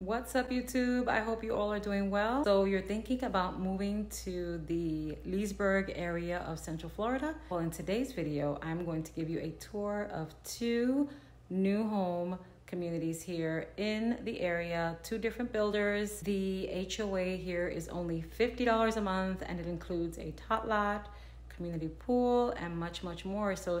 What's up YouTube? I hope you all are doing well. So you're thinking about moving to the Leesburg area of Central Florida? Well, in today's video, I'm going to give you a tour of two new home communities here in the area, two different builders. The HOA here is only $50 a month and it includes a tot lot, community pool, and much, much more. So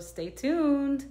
stay tuned.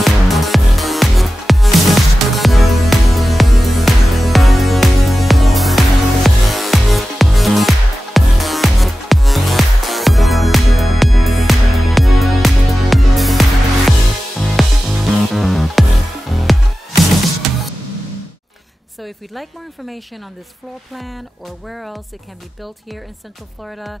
So if you'd like more information on this floor plan or where else it can be built here in Central Florida,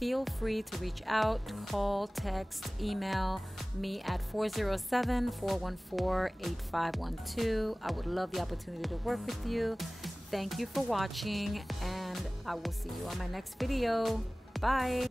feel free to reach out, call, text, email me at 407-414-8512. I would love the opportunity to work with you. Thank you for watching and I will see you on my next video. Bye.